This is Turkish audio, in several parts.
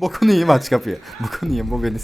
Bokunu yiyeyim aç kapıyı. Bokunu yiyeyim bu beni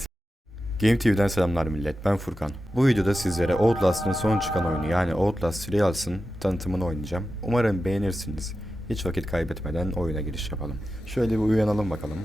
Game TV'den selamlar millet. Ben Furkan. Bu videoda sizlere Outlast'ın son çıkan oyunu yani Outlast Trials'ın tanıtımını oynayacağım. Umarım beğenirsiniz. Hiç vakit kaybetmeden oyuna giriş yapalım. Şöyle bir uyanalım bakalım.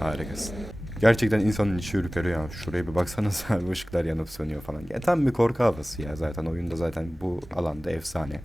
Harikasın. Gerçekten insanın içi ürperiyor ya. Şuraya bir baksanıza bu ışıklar yanıp sönüyor falan. Ya tam bir korku havası ya zaten oyunda zaten bu alanda efsane.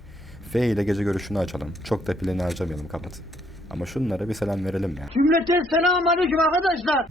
F ile gece görüşünü açalım. Çok da pilini harcamayalım kapat. Ama şunlara bir selam verelim ya. Cümleten selamun aleyküm arkadaşlar.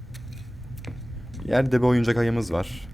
Yerde bir oyuncak ayımız var.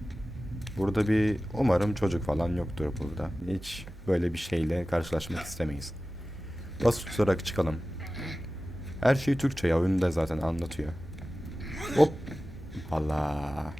Burada bir umarım çocuk falan yoktur burada. Hiç böyle bir şeyle karşılaşmak istemeyiz. Bas tutarak çıkalım. Her şey Türkçe ya oyunda zaten anlatıyor. Hop. Allah.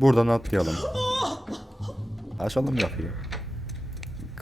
Buradan atlayalım. Açalım kapıyı.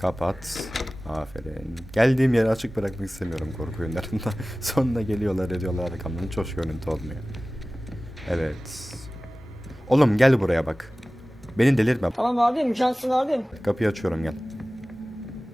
Kapat. Aferin. Geldiğim yeri açık bırakmak istemiyorum korku oyunlarında. Sonunda geliyorlar ediyorlar arkamdan. Hiç hoş görüntü olmuyor. Evet. Oğlum gel buraya bak. Beni delirtme. Tamam abim cansın abim. Kapıyı açıyorum gel.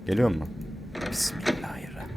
Geliyor mu? Bismillahirrahmanirrahim.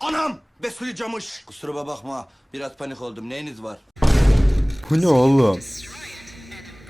Anam! Besuli camış. Kusuruma bakma. Biraz panik oldum. Neyiniz var? Bu ne oğlum?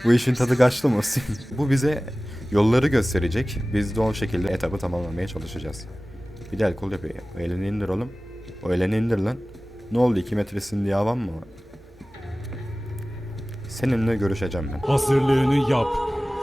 Bu işin tadı kaçtı mı? Bu bize yolları gösterecek. Biz de o şekilde etabı tamamlamaya çalışacağız. Bir de el kol yapıyor. O elini indir oğlum. O elini indir lan. Ne oldu 2 metresin diye havan mı? Seninle görüşeceğim ben. Hazırlığını yap.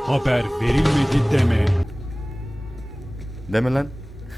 Haber verilmedi deme. Deme lan.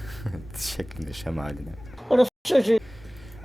Şeklinde şemaline. Orası çocuğu.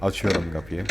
Açıyorum kapıyı.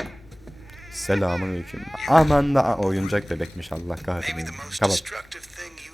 Selamun aleyküm. Aman da oyuncak bebekmiş Allah kahretsin. Kapat.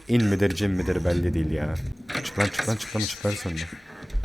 İn midir cin midir belli değil ya. Çık lan çık lan çık lan çıkar sonra.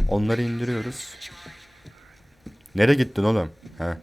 Onları indiriyoruz. Nereye gittin oğlum? He.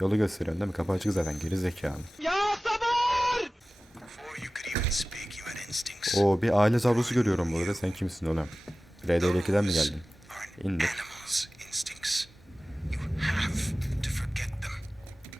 Yolu gösteriyorsun değil mi? Kapı açık zaten geri zekalı. Oo bir aile tablosu görüyorum burada. Sen kimsin oğlum? RDR2'den mi geldin? İndir.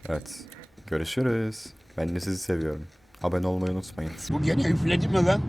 Evet. Görüşürüz. Ben de sizi seviyorum. Abone olmayı unutmayın. Bu gene üfledi mi lan?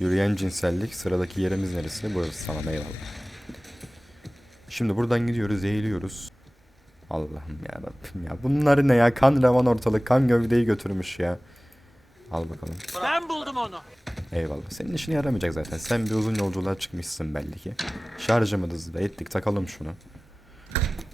Yürüyen cinsellik sıradaki yerimiz neresi? Burası tamam eyvallah. Şimdi buradan gidiyoruz, eğiliyoruz. Allah'ım ya Rabbim ya. Bunlar ne ya? Kan revan ortalık, kan gövdeyi götürmüş ya. Al bakalım. Ben buldum onu. Eyvallah. Senin işine yaramayacak zaten. Sen bir uzun yolculuğa çıkmışsın belli ki. Şarjımızı da ettik. Takalım şunu.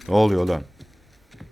Ne oluyor lan?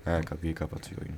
He kapıyı kapatıyor oyun.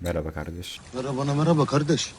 Merhaba kardeş. Merhaba merhaba kardeş.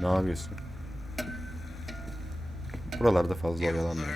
Ne yapıyorsun? Buralarda fazla oyalanmıyorum.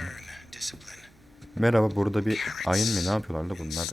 Merhaba burada bir ayın mı ne yapıyorlar da bunlar?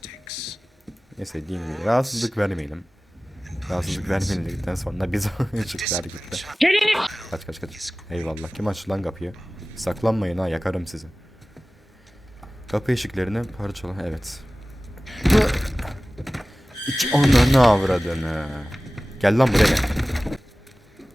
Neyse diyeyim gibi. Rahatsızlık vermeyelim. Rahatsızlık vermeyelim dedikten sonra biz ışıklar gitti. Kaç kaç kaç. Eyvallah. Kim açtı lan kapıyı? Saklanmayın ha yakarım sizi. Kapı ışıklarını parçala. Evet. İki ananı avradını. Gel lan buraya gel.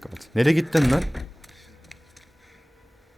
Kapat. Nereye gittin lan?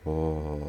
Oo,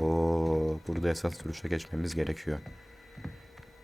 oo, burada esas duruşa geçmemiz gerekiyor.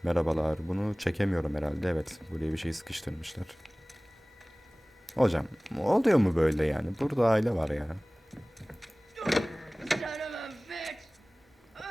Merhabalar. Bunu çekemiyorum herhalde. Evet. Buraya bir şey sıkıştırmışlar. Hocam, oluyor mu böyle yani? Burada aile var ya.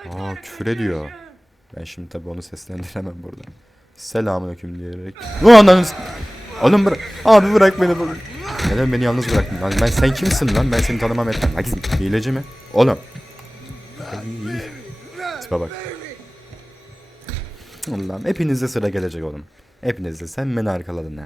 Aa küfür ediyor. Ben şimdi tabii onu seslendiremem burada. Selamünaleyküm diyerek. O ananı Oğlum bırak. Abi bırak beni. Bırak. Neden beni yalnız bıraktın lan? Ben sen kimsin lan? Ben seni tanımam etmem. Lan git. Hileci mi? Oğlum. Tipe bak. Allah'ım hepinizde sıra gelecek oğlum. Hepinizde sen beni arkaladın ha.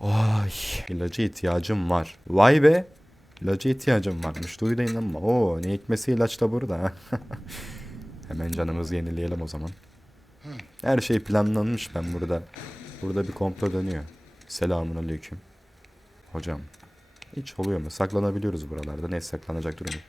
Ay, ilaca ihtiyacım var. Vay be. İlaca ihtiyacım varmış. Duydu inanma. Oo, ne hikmesi ilaç da burada. Hemen canımızı yenileyelim o zaman. Her şey planlanmış ben burada. Burada bir komplo dönüyor. Selamun aleyküm. Hocam. Hiç oluyor mu? Saklanabiliyoruz buralarda. Ne saklanacak durum yok.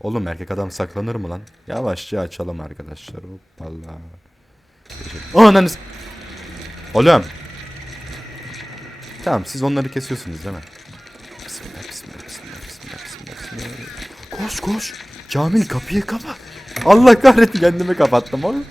Oğlum erkek adam saklanır mı lan? Yavaşça açalım arkadaşlar. Hoppala. Ananı s- Oğlum. Tamam siz onları kesiyorsunuz değil mi? Bismillah bismillah bismillah bismillah bismillah bismillah. Koş koş. Kamil kapıyı kapa. Allah kahretsin kendimi kapattım oğlum.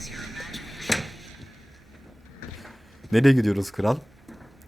Nereye gidiyoruz kral?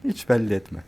Hiç belli etme.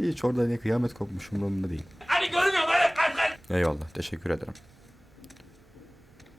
Hiç orada ne kıyamet kopmuş umurumda değil. Hadi görmüyorum hadi kalk kalk. Eyvallah teşekkür ederim.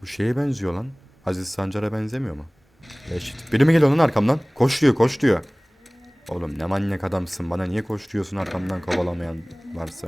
Bu şeye benziyor lan. Aziz Sancar'a benzemiyor mu? Eşit. Biri mi geliyor lan arkamdan? Koş diyor koş diyor. Oğlum ne manyak adamsın. Bana niye koşturuyorsun arkamdan kovalamayan varsa.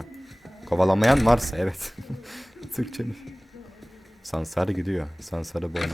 Kovalamayan varsa evet. Türkçe mi? Sansar gidiyor. Sansarı boyuna.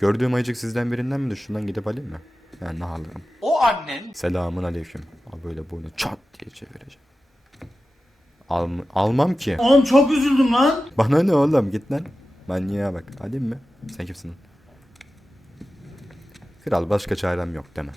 Gördüğüm ayıcık sizden birinden mi düştü lan gidip alayım mı? Yani ne alırım. O annen Selamun aleyküm. Abi böyle boynu çat diye çevireceğim. Alm almam ki. Oğlum çok üzüldüm lan. Bana ne oğlum git lan. Manyağa bak. Alayım mı? Sen kimsin? Kral başka çarem yok deme.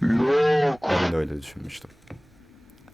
Ben de öyle düşünmüştüm.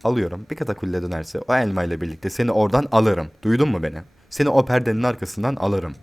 Alıyorum. Bir katakulle dönerse o elmayla birlikte seni oradan alırım. Duydun mu beni? Seni o perdenin arkasından alırım.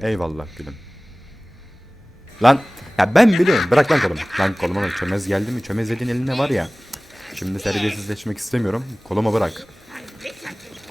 Eyvallah gülüm. Lan ya ben biliyorum. Bırak lan kolumu. Lan koluma bak çömez geldi mi? Çömez dediğin eline var ya. Şimdi terbiyesizleşmek istemiyorum. Kolumu bırak.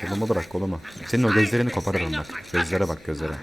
Kolumu bırak kolumu. Senin o gözlerini koparırım bak. Gözlere bak gözlere.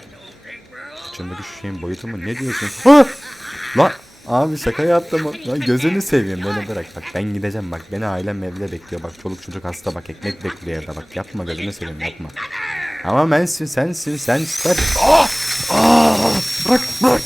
İçindeki şu şeyin boyutu mu? Ne diyorsun? Ha! Lan abi şaka yaptım. Lan gözünü seveyim beni bırak. Bak ben gideceğim bak. Beni ailem evde bekliyor. Bak çoluk çocuk hasta bak. Ekmek bekliyor evde bak. Yapma gözünü seveyim yapma. Ama bensin sensin sen süper. Ah! Bırak bırak.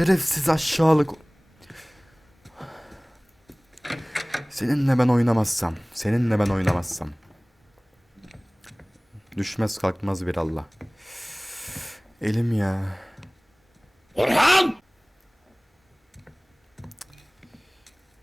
Şerefsiz aşağılık. Seninle ben oynamazsam, seninle ben oynamazsam. Düşmez kalkmaz bir Allah. Elim ya. Orhan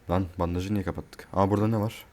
Lan bandajı niye kapattık? Aa burada ne var?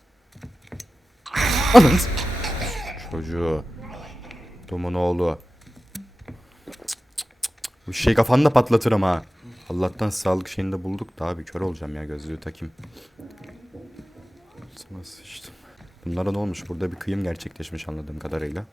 Ananı s- Çocuğu. Dumun oğlu. Bu şey kafanda patlatırım ha. Allah'tan sağlık şeyini de bulduk da abi kör olacağım ya gözlüğü takayım. Sıma sıçtım. Bunlara ne olmuş? Burada bir kıyım gerçekleşmiş anladığım kadarıyla.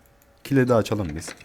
Kilidi açalım biz.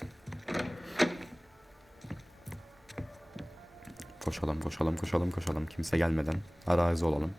Koşalım koşalım koşalım koşalım kimse gelmeden arazi olalım.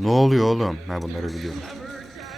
Ne oluyor oğlum? Ha bunları biliyorum.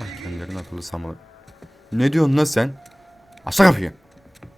Ah, Kendilerine akıllı sama. Ne diyorsun lan sen? Aç kapıyı.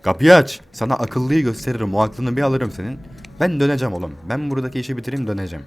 Kapıyı aç. Sana akıllıyı gösteririm. O aklını bir alırım senin. Ben döneceğim oğlum. Ben buradaki işi bitireyim döneceğim.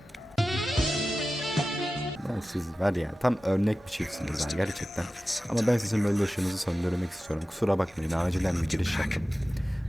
Siz var ya tam örnek bir çiftsiniz ha gerçekten. Ama ben sizin böyle ışığınızı söndürmek istiyorum. Kusura bakmayın acilen bir giriş yaptım.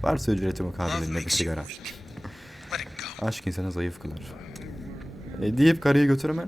Varsa ücreti mukabilinde bir sigara. Aşk insanı zayıf kılar. E deyip karıyı götürme.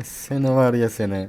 E, seni var ya seni.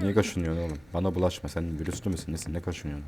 Niye kaşınıyorsun oğlum? Bana bulaşma sen virüslü müsün nesin ne kaşınıyorsun?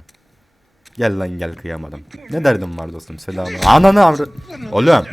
Gel lan gel kıyamadım. Ne derdim var dostum selamı. Ananı avra... Oğlum.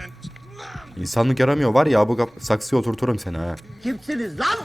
İnsanlık yaramıyor var ya bu kap- saksıya oturturum seni ha. Kimsiniz lan?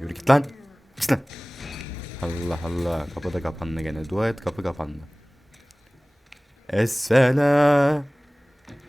Yürü git lan. Git lan. Allah Allah. Kapı da kapandı gene. Dua et kapı kapandı. Essela.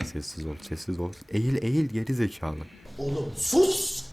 Sessiz ol, sessiz ol. Eğil, eğil geri zekalı. Oğlum sus.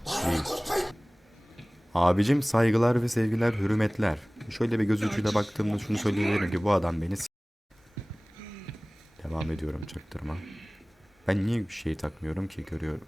Abicim saygılar ve sevgiler, hürmetler. Şöyle bir göz ucuyla baktığımda şunu söyleyebilirim ki bu adam beni Devam ediyorum çaktırma. Ben niye bir şey takmıyorum ki görüyorum.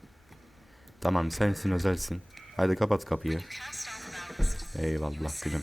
Tamam sensin özelsin. Haydi kapat kapıyı. Eyvallah gülüm.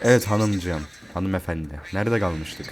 Evet hanımcığım, hanımefendi. Nerede kalmıştık?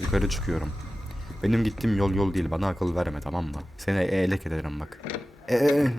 Yukarı çıkıyorum. Benim gittiğim yol yol değil. Bana akıl verme tamam mı? Seni elek ederim bak. Eee.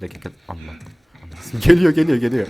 Dakika. Allah. Geliyor geliyor geliyor.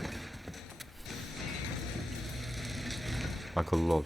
Akıllı ol.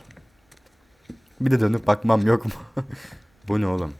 Bir de dönüp bakmam yok mu? Bu ne oğlum?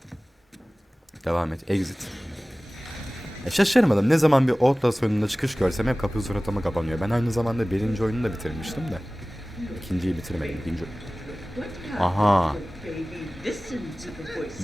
Devam et. Exit. E şaşırmadım. Ne zaman bir Outlast oyununda çıkış görsem hep kapı suratıma kapanıyor. Ben aynı zamanda birinci oyunu da bitirmiştim de. İkinciyi bitirmedim. İkinci... Aha.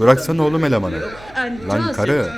Bıraksana oğlum elemanı. Lan karı.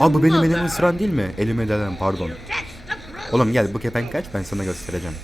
Aa bu benim elimi ısıran değil mi? Elime delen pardon. Oğlum gel bu kepenk kaç ben sana göstereceğim.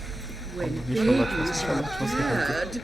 İnşallah inşallah açmaz kepenk.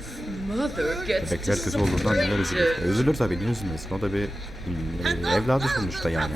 Bebekler kötü olduğundan neler üzülür. E, üzülür tabii niye üzülmesin o da bir e, evladı sonuçta yani.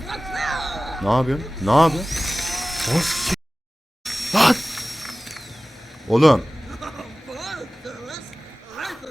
Ne yapıyorsun? Ne yapıyorsun? S- Lan! Oğlum.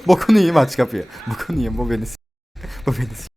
Bokunu yiyeyim aç kapıyı. Bokunu yiyeyim bu beni s- Bu beni s-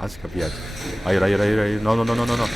Aç kapıyı aç. Hayır hayır hayır hayır. No no no no no.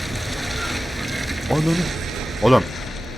Oğlum. Oğlum.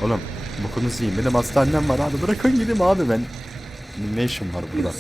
Oğlum. Bokunu yiyeyim. Benim hastanem var abi. Bırakın gideyim abi ben. Ne işim var burada?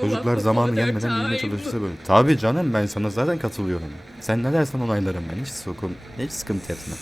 Çocuklar zamanı gelmeden büyümeye çalışırsa böyle. Tabii canım ben sana zaten katılıyorum. Sen ne dersen onaylarım ben. Hiç, sokun, hiç sıkıntı etme.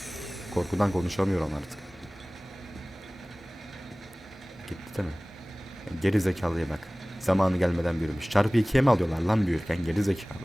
Korkudan konuşamıyorum artık. Gitti değil mi? Geri zekalıya bak. Zamanı gelmeden büyümüş. Çarpı ikiye mi alıyorlar lan büyürken geri zekalı.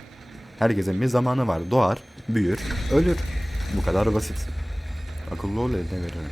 Herkesin bir zamanı var. Doğar, büyür, ölür. Bu kadar basit. Akıllı ol eline veririm.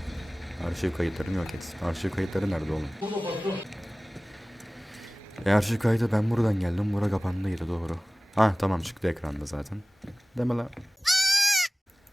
Arşiv kayıtlarını yok et. Arşiv kayıtları nerede oğlum? E arşiv kaydı ben buradan geldim. Bura kapandıydı doğru. Ha tamam çıktı ekranda zaten. Deme la.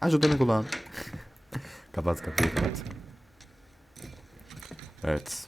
Aç odanı kulağın. kapat kapıyı kapat. Evet.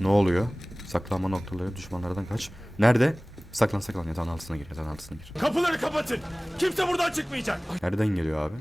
Ne oluyor? Saklanma noktaları düşmanlardan kaç. Nerede? Saklan saklan yatağın altına gir yatağın altına gir. Kapıları kapatın. Kimse buradan çıkmayacak. Nereden geliyor abi?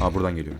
Aa buradan geliyor.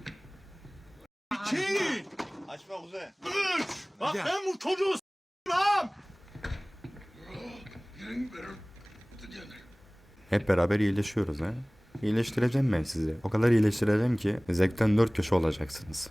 Bak ben bu çocuğu s***lam. Hep beraber iyileşiyoruz ha. İyileştireceğim ben sizi. O kadar iyileştireceğim ki zevkten dört köşe olacaksınız.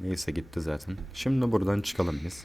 Neyse gitti zaten. Şimdi buradan çıkalım biz.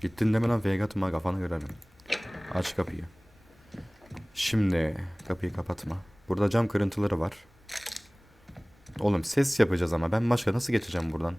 Gittin deme lan fake atma kafanı kırarım. Aç kapıyı. Şimdi kapıyı kapatma. Burada cam kırıntıları var. Oğlum ses yapacağız ama ben başka nasıl geçeceğim buradan?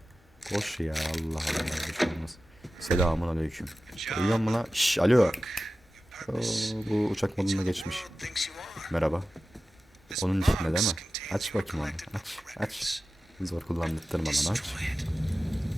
Koş ya Allah Allah. Selamun aleyküm. Duyuyor musun lan? Şşş alo. Oo, bu uçak moduna geçmiş. Merhaba. Onun içinde değil mi? Aç bakayım onu. Aç. Aç. Zor kullandırtma bana aç.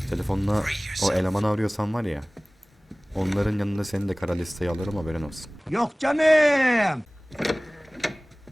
Telefonla o elemanı arıyorsan var ya. Onların yanında seni de kara listeye alırım haberin olsun. Yok canım.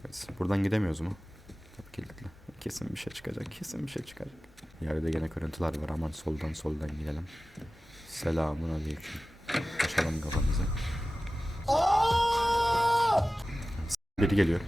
Evet, buradan gidemiyoruz mu? Kapı kilitli. Kesin bir şey çıkacak. Kesin bir şey çıkacak. Yerde gene kırıntılar var. Aman soldan soldan gidelim. Selamun aleyküm. Açalım kafamızı. Biri geliyor.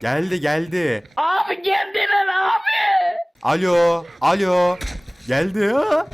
Geldi geldi. Abi geldiler abi. Alo. Alo. Geldi ha.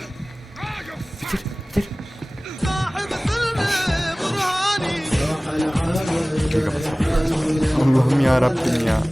Allah'ım ya Rabbim ya.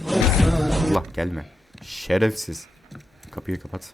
Allah gelme. Şerefsiz. Kapıyı kapat.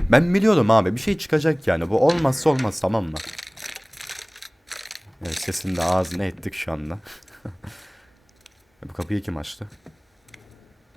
Ben biliyordum abi bir şey çıkacak yani. Bu olmazsa olmaz tamam mı? Evet sesini de ağzına ettik şu anda. bu kapıyı kim açtı?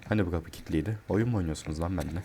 Hani bu kapı kilitliydi? Oyun mu oynuyorsunuz lan benimle?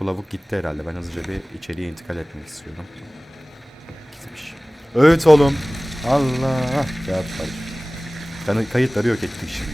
Bu lavuk gitti herhalde. Ben hızlıca bir içeriye intikal etmek istiyorum. Gitmiş. Evet oğlum. Allah. Cevap ver. Kayıtları yok ettik şimdi.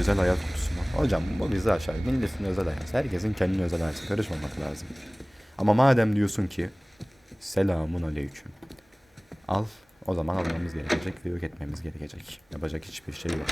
Özel hayat kutusu mu? Hocam bu bizi aşağı. Milletin özel hayatı. Herkesin kendine özel hayatı. Karışmamak lazım. Ama madem diyorsun ki selamun aleyküm. Al. O zaman almamız gerekecek ve yok etmemiz gerekecek. Yapacak hiçbir şey yok.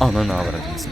Ananı avradınız.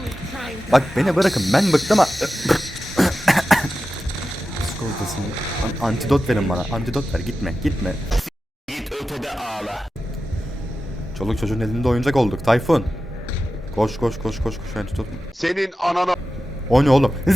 Bak beni bırakın ben bıktım ha. Psikologasını. An- antidot verin bana. Antidot ver gitme gitme. Çoluk çocuğun elinde oyuncak olduk Tayfun. Koş koş koş koş koş antidot. Senin anana O ne oğlum?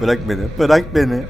Bırak beni bırak beni.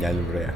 Gel buraya.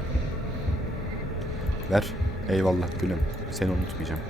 Ver. Eyvallah gülüm. Seni unutmayacağım.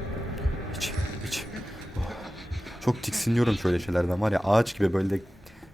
İç iç. Oh. Çok tiksiniyorum şöyle şeylerden var ya ağaç gibi böyle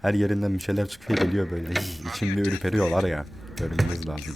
her yerinden bir şeyler çıkıyor geliyor böyle. İçimde ürperiyor var ya. Görmeniz lazım.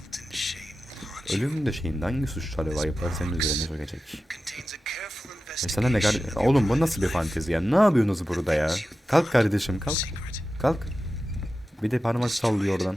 Ölüm de şeyinde hangi suçları var yapar senin üzerine çökecek. E sana ne gar- Oğlum bu nasıl bir fantezi ya? Ne yapıyorsunuz burada ya? Kalk kardeşim kalk. Kalk. Bir de parmak sallıyor oradan.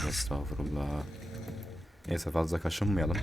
Tövbe estağfurullah. Neyse fazla kaşınmayalım.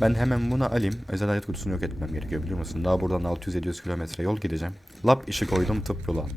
Ben hemen bunu alayım. Özel hayat kutusunu yok etmem gerekiyor biliyor musun? Daha buradan 600-700 kilometre yol gideceğim. Lap işi koydum tıp yolu aldım.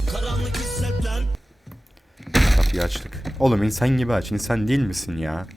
Kapıyı açtık. Oğlum insan gibi aç. insan değil misin ya?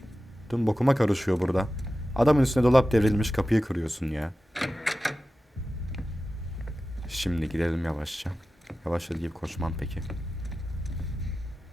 Dün bokuma karışıyor burada. Adamın üstüne dolap devrilmiş kapıyı kırıyorsun ya. Şimdi gidelim yavaşça. Yavaşça gibi koşmam peki.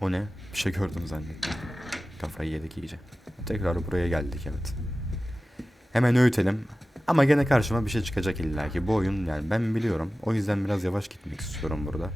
O ne? Bir şey gördüm zannettim. Kafayı yedik iyice. Tekrar buraya geldik evet. Hemen öğütelim. Ama gene karşıma bir şey çıkacak illa ki. Bu oyun yani ben biliyorum. O yüzden biraz yavaş gitmek istiyorum burada.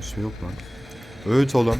Kimse yok lan. Öğüt oğlum.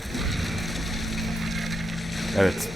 Evet.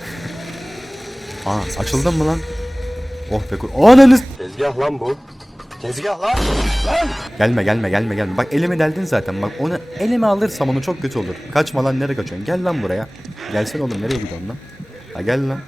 Aa açıldın mı lan? Oh be kur. Ananız. tezgah lan bu. Tezgah lan. Gelme gelme gelme gelme. Bak elimi deldin zaten. Bak onu elime alırsam onu çok kötü olur. Kaçma lan nereye kaçıyorsun? Gel lan buraya. Gelsene oğlum nereye gidiyorsun lan? Ha gel lan.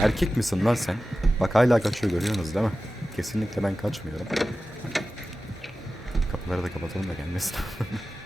Erkek misin lan sen? Bak hala kaçıyor görüyorsunuz değil mi? Kesinlikle ben kaçmıyorum. Kapıları da kapatalım da gelmesin.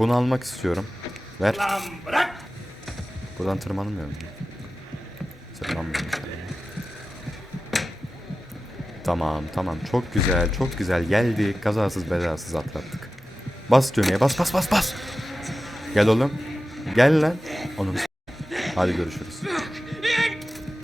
Bunu almak istiyorum. Ver. Lan bırak. Buradan tırmanmıyor muyum? Tırmanmıyorum. Tamam tamam çok güzel çok güzel geldik kazasız belasız atlattık. Bas düğmeye bas bas bas bas. Gel oğlum. Gel lan. Onun Hadi görüşürüz.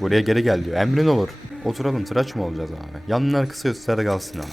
Buraya geri gel diyor. Emrin olur. Oturalım tıraş mı olacağız abi? Yanlar kısa üstler kalsın abi.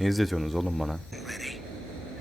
Ne izletiyorsunuz oğlum bana?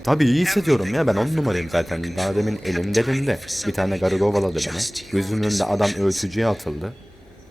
Tabii iyi hissediyorum ya ben on numarayım zaten. Daha demin elim dedim Bir tane garı kovaladı beni. Gözümün önünde adam ölçücüye atıldı.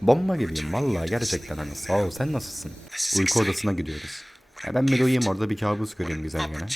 Bomba gibiyim vallahi gerçekten hani sağ ol sen nasılsın? Uyku odasına gidiyoruz. Ya ben bir uyuyayım orada bir kabus göreyim güzel gene.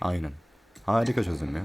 Aynen. Harika çözüm ya.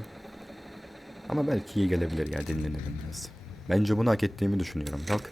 Ama belki iyi gelebilir ya dinlenelim biraz. Bence bunu hak ettiğimi düşünüyorum. Kalk.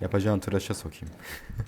Yapacağın tıraşa sokayım.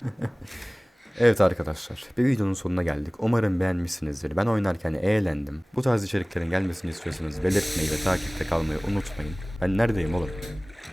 Evet arkadaşlar, bir videonun sonuna geldik. Umarım beğenmişsinizdir. Ben oynarken eğlendim. Bu tarz içeriklerin gelmesini istiyorsanız belirtmeyi ve takipte kalmayı unutmayın. Ben neredeyim oğlum?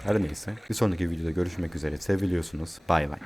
Her neyse. Bir sonraki videoda görüşmek üzere. Seviliyorsunuz. Bay bay.